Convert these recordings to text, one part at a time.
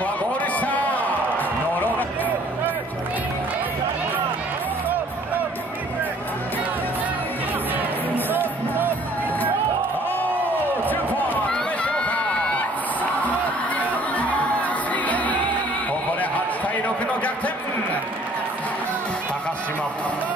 フォールしたノロここで8対6の逆転。高島。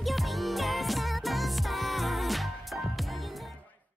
of your fingers.